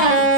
Bye.